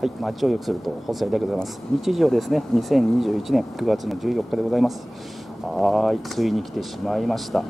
はい、街を良くすると細谷でございます。日時はですね、2021年9月の14日でございます。はい、ついに来てしまいました。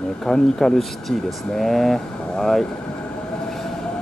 メカニカルシティですね。は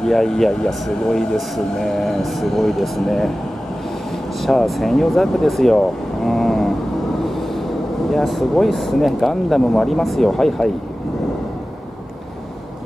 い。いやいやいや、すごいですね。すごいですね。シャア専用ザックですよ。うん。いや、すごいっすね。ガンダムもありますよ。はいはい。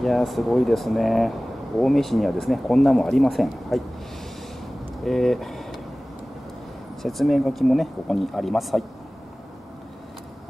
いや、すごいですね。青梅市にはですねこんなもありません、はい。えー、説明書きもねここにあります、はい、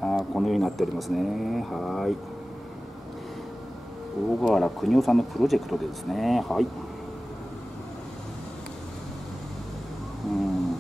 あこのようになっておりますね。はい。大河原邦夫さんのプロジェクトでですね。はい。うん。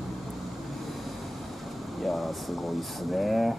いやすごいっすね。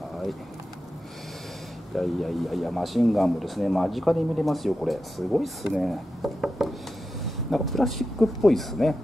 はい。いやいやいやいや、マシンガンもですね、間近で見れますよ、これ。すごいっすね。なんかプラスチックっぽいっすね。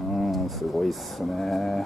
うん、すごいっすね。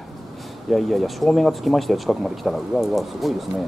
いやいやいや、照明がつきましたよ、近くまで来たら。うわうわ、すごいですね。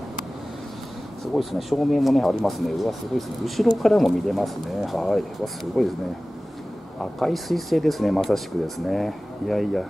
すごいですね。照明もね、ありますね。うわ、すごいですね。後ろからも見れますね。はい。うわ、すごいですね。赤い彗星ですね、まさしくですね。いやいや。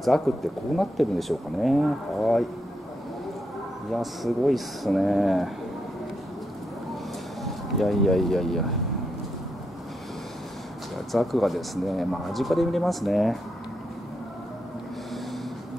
ザクってこうなってるんでしょうかね。はい。いやすごいっすね。いやいやいやいや。ザクがですね間近で見れますね。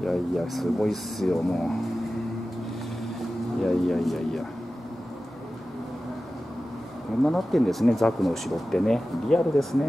いやいやすごいっすよもう。いやいやいやいや。こんななってんですねザクの後ろってね。リアルですね。